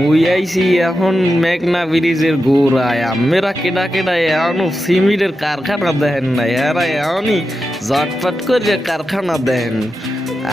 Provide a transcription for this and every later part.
মুই আইছি এখন মেঘনা ব্রিজের গোড়ায়। আমেরা কেডা কেডা এখনও সিমিরের কারখানা দেখেন না এরা এখনই জটপট করে কারখানা দেন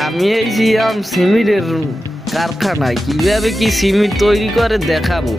আমি আইছি এখন সিমিরের কারখানায়। কীভাবে কি সিমিট তৈরি করে দেখাবো?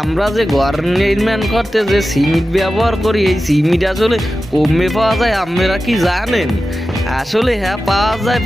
আমরা যে ঘর নির্মাণ করতে যে সিমিট ব্যবহার করি, এই সিমিট আসলে কমে পাওয়া যায় আপনারা কি জানেন? আসলে হ্যাঁ পাওয়া যায়।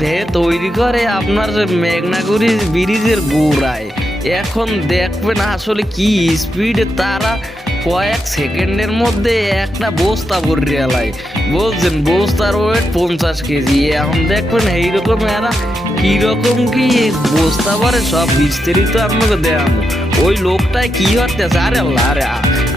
হে, তৈরি করে আপনার মেঘনাগুড়ি ব্রিজের গোড়ায়। এখন দেখবেন আসলে কি স্পিডে তারা কয়েক সেকেন্ডের মধ্যে একটা বস্তা ভরে এলাই। বলছেন বস্তার ওয়েট পঞ্চাশ কেজি। এখন দেখবেন এইরকম এরা কীরকম কি বস্তা ভরে সব বিস্তারিত আপনাকে দেখাবো। ওই লোকটায় কি হতেছে আরে আরে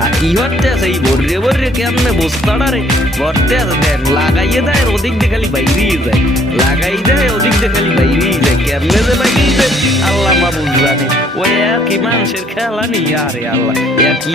আর কি হতেছে এই বর্রে বর্রে কেমনে বস্তাটা রে ভরতে আছে দেন লাগাইয়ে দেয়, ওদিক দিয়ে খালি বাইরেই যায়। লাগাই দেয়, ওদিক দিয়ে খালি বাইরেই যায়। কেমনে যে বাইরেই যায় আল্লাহ মাবুদ জানে। ওই কি মানুষের খেলা নেই আরে আল্লাহ এ কি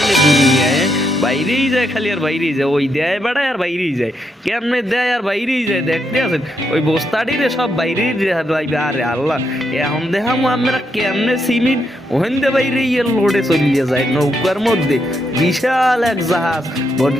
শিখাইলে দুনিয়ায় বাইরেই যায় খালি আর বাইরেই যায়। ওই দেয় বেড়ায় আর বাইরেই যায়। কেমনে দেয় আর বাইরেই যায়? দেখতে আছেন? ওই বস্তাটি রে সব বাইরেই যাইবে। আরে আল্লাহ, এখন দেখামো আমরা কেমনে সিমিট ওখান দিয়ে বাইরে ইয়ে লোডে চলিয়ে যায় নৌকার মধ্যে। বিশাল এক জাহাজ।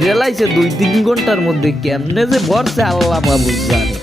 রেলাইছে দুই তিন ঘণ্টার মধ্যে। কেমনে যে ভরছে আল্লাহ বাবু জানে।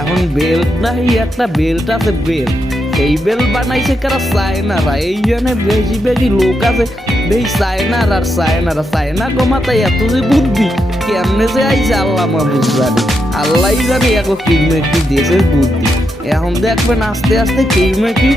এখন বেল্ট নাই একটা বেল্ট আছে বেল্ট। এই বেল বানাইছে কারা চায়নারা এই জন্য বেশি বেশি লোক আছে। বেশ সাইনার আর চায়নারা চায়না কমাতাই এত যে বুদ্ধি কেমনে যে আইছে আল্লাহ মাহবুব জানে আল্লাহ জানে এখন কিমে কি দেশের বুদ্ধি এখন দেখবেন আস্তে আস্তে কিমে কি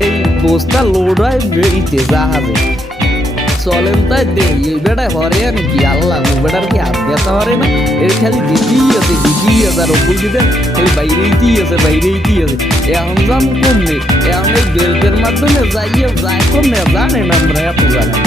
এই বস্তা লোড হয় বেরিতে জাহাজে চলেন তাই দে এই বেটায় হরে আমি কি আল্লাহ বেটার কি হাত ব্যথা হরে না? এর খালি দিতেই আছে দিতেই আছে, আর ওপর দিতে এই বাইরেইতেই আছে বাইরেইতেই আছে। এখন যাম কমবে এখন এই বেল্টের মাধ্যমে যাইয়ে যায় কমবে জানেন আমরা এত জানেন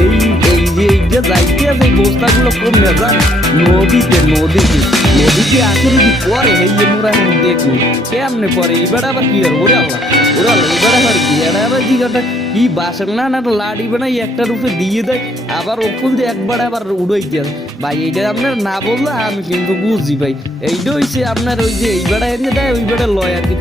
এই এই যে এই যে যাইতে আছে, এই বস্তাগুলো কমবে জান? নদীতে নদীতে নদীতে আসলে কি পরে এই যে মোরা এখন দেখি। কেমনে পরে? এই বেটা আবার কি আর? ওরে আল্লাহ ওরে আল্লাহ এই বেটা কি? এটা আবার জিগাটা কি বাসন না না লাড়ি বানাই একটা রূপে দিয়ে দেয়, আবার ওপর দিয়ে একবার আবার উড়াই দেয়। ভাই, এইটা আপনার না বললে আমি কিন্তু বুঝি ভাই। এইটা হইছে আপনার ওই যে এই এনে দেয় ওই বেড়া লয় আর কি।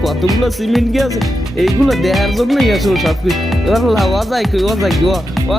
কতগুলো সিমেন্ট গেছে এইগুলো দেখার জন্যই আসলে সব কিছু এবার লাওয়া যায় কি ও যায় কি ও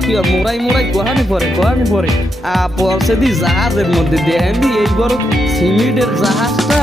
কি মোড়াই মোড়াই কোহানি পরে কোহানি পরে। আ, পরশে দি জাহাজের মধ্যে দেখেন এই বড় সিমেন্টের জাহাজটা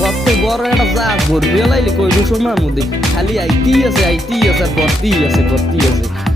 কত বড় একটা জাহাজ ভরবে লাইলে কই সময়ের মধ্যে খালি আইতেই আছে আইতেই আছে আর ভর্তি আছে ভর্তি আছে